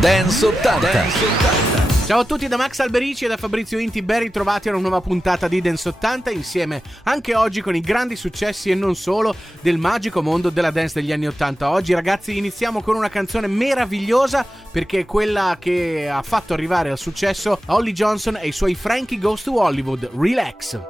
Dance 80. Dance 80. Ciao a tutti da Max Alberici e da Fabrizio Inti, ben ritrovati a una nuova puntata di Dance 80 insieme anche oggi con i grandi successi e non solo del magico mondo della dance degli anni 80. Oggi ragazzi iniziamo con una canzone meravigliosa perché è quella che ha fatto arrivare al successo Holly Johnson e i suoi Frankie Goes to Hollywood, Relax.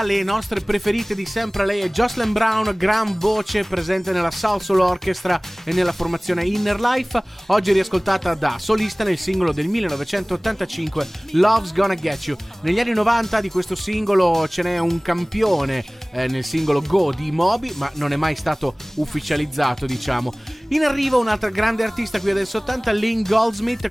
Le nostre preferite di sempre, lei è Jocelyn Brown, gran voce presente nella Soul Soul Orchestra e nella formazione Inner Life, oggi riascoltata da solista nel singolo del 1985 Love's Gonna Get You. Negli anni 90 di questo singolo ce n'è un campione eh, nel singolo Go di Moby, ma non è mai stato ufficializzato, diciamo. In arrivo un'altra grande artista qui adesso 80, Lynn Goldsmith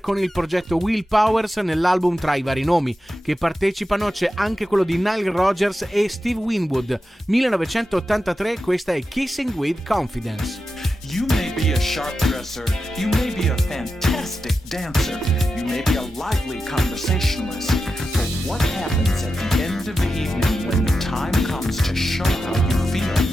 con il progetto Will Powers nell'album tra i vari nomi che partecipano c'è anche quello di Nile Rogers e Steve Winwood. 1983, questa è Kissing with Confidence. You may be a sharp dresser, you may be a fantastic dancer, you may be a lively conversationalist, but what happens at the end of the evening when the time comes to show how you feel?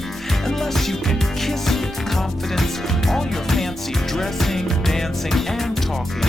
Unless you can kiss with confidence, all your fancy dressing, dancing, and talking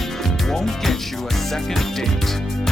won't get you a second date.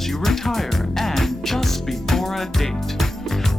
As you retire, and just before a date.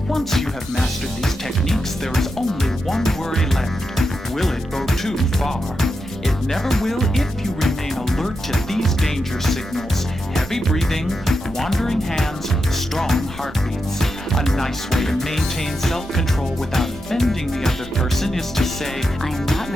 Once you have mastered these techniques, there is only one worry left. Will it go too far? It never will if you remain alert to these danger signals. Heavy breathing, wandering hands, strong heartbeats. A nice way to maintain self-control without offending the other person is to say, I am not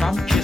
from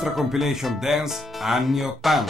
nostra compilation dance anni 80.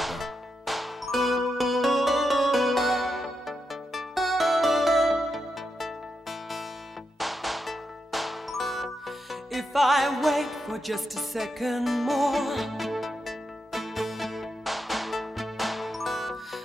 If I wait for just a second more,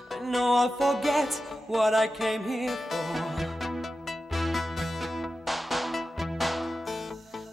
I know I'll forget what I came here for.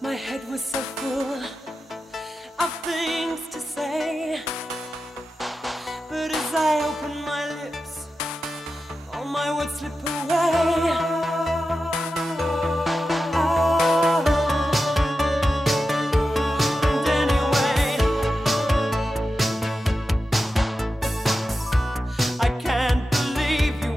My head was so full.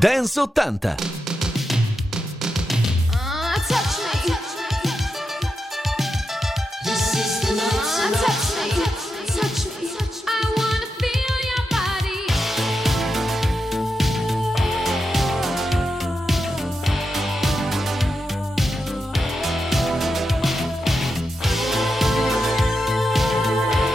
Dance 80.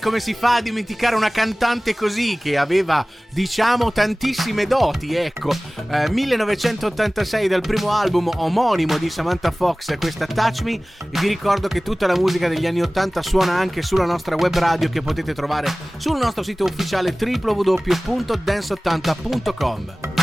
come si fa a dimenticare una cantante così che aveva, diciamo, tantissime doti, ecco. Eh, 1986 dal primo album omonimo di Samantha Fox, questa Touch Me. E vi ricordo che tutta la musica degli anni 80 suona anche sulla nostra web radio che potete trovare sul nostro sito ufficiale www.dance80.com.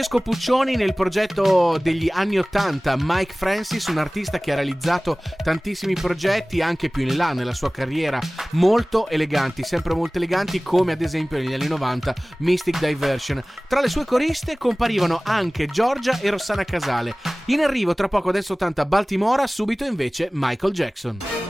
Francesco Puccioni nel progetto degli anni 80, Mike Francis, un artista che ha realizzato tantissimi progetti anche più in là nella sua carriera, molto eleganti, sempre molto eleganti come ad esempio negli anni 90 Mystic Diversion. Tra le sue coriste comparivano anche Giorgia e Rossana Casale. In arrivo tra poco adesso 80 Baltimora, subito invece Michael Jackson.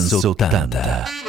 Enzo 80.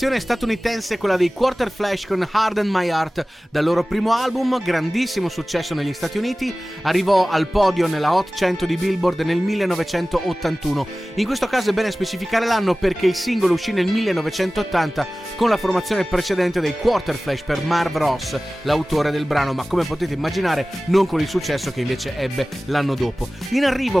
formazione statunitense quella dei Quarter Flash con Harden My Heart, dal loro primo album, grandissimo successo negli Stati Uniti, arrivò al podio nella Hot 100 di Billboard nel 1981. In questo caso è bene specificare l'anno perché il singolo uscì nel 1980 con la formazione precedente dei Quarter Flash per Marv Ross, l'autore del brano, ma come potete immaginare non con il successo che invece ebbe l'anno dopo. In arrivo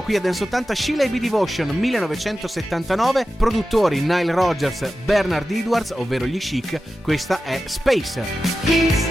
qui a Dance 80 Sheila e B Devotion 1979, produttori Nile Rogers, Bernard Edwards Beatles, ovvero gli Chic, questa è Space. He's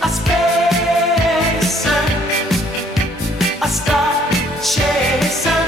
a spacer, a star chaser.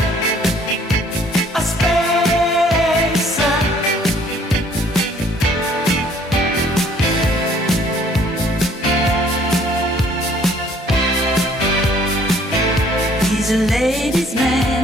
a ladies' man.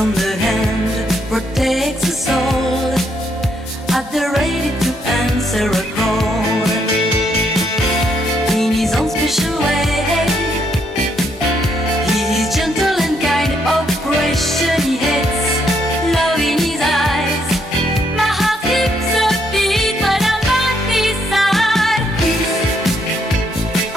from the hand protects the soul. Are they ready to answer a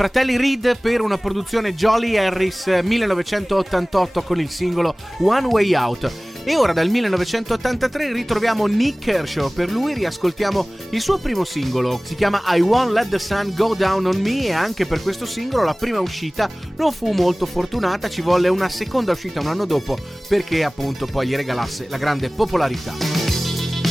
fratelli Reed per una produzione Jolly Harris eh, 1988 con il singolo One Way Out. E ora dal 1983 ritroviamo Nick Kershaw, per lui riascoltiamo il suo primo singolo, si chiama I Won't Let the Sun Go Down on Me e anche per questo singolo la prima uscita non fu molto fortunata, ci volle una seconda uscita un anno dopo perché appunto poi gli regalasse la grande popolarità.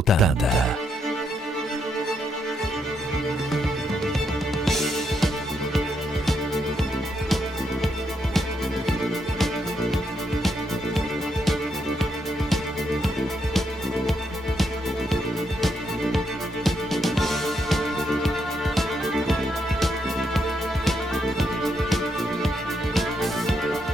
80.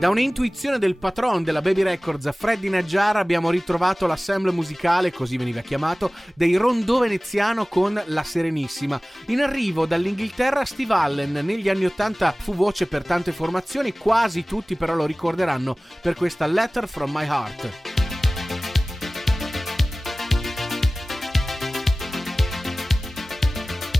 Da un'intuizione del patron della Baby Records, Freddy Najjar, abbiamo ritrovato l'assemble musicale, così veniva chiamato, dei Rondò Veneziano con La Serenissima. In arrivo dall'Inghilterra Steve Allen, negli anni 80 fu voce per tante formazioni, quasi tutti però lo ricorderanno per questa Letter from My Heart.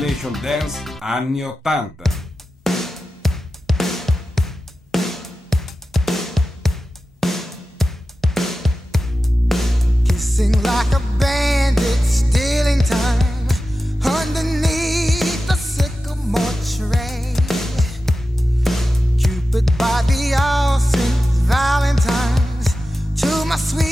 Vostra compilation dance anni 80.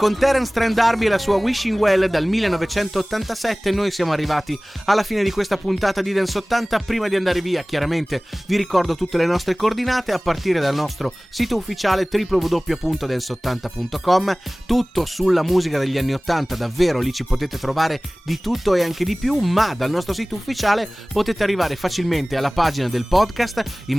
Con Terence Trent D'Arby e la sua Wishing Well dal 1987 noi siamo arrivati alla fine di questa puntata di Dance 80. Prima di andare via, chiaramente vi ricordo tutte le nostre coordinate a partire dal nostro sito ufficiale www.dance80.com. Tutto sulla musica degli anni 80, davvero lì ci potete trovare di tutto e anche di più, ma dal nostro sito ufficiale potete arrivare facilmente alla pagina del podcast in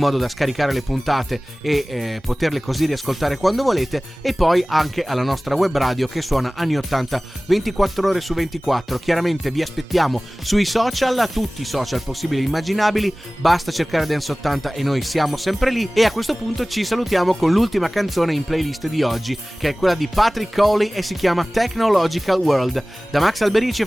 modo da scaricare le puntate e eh, poterle così riascoltare quando volete e poi anche alla nostra web radio che suona anni 80 24 ore su 24. Chiaramente vi aspettiamo sui social, tutti i social possibili e immaginabili, basta cercare Dance 80 e noi siamo sempre lì e a questo punto ci salutiamo con l'ultima canzone in playlist di oggi che è quella di Patrick Coley e si chiama Technological World. Da Max Alberici e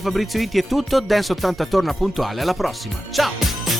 Fabrizio Itti è tutto, Dance 80 torna puntuale, alla prossima, ciao!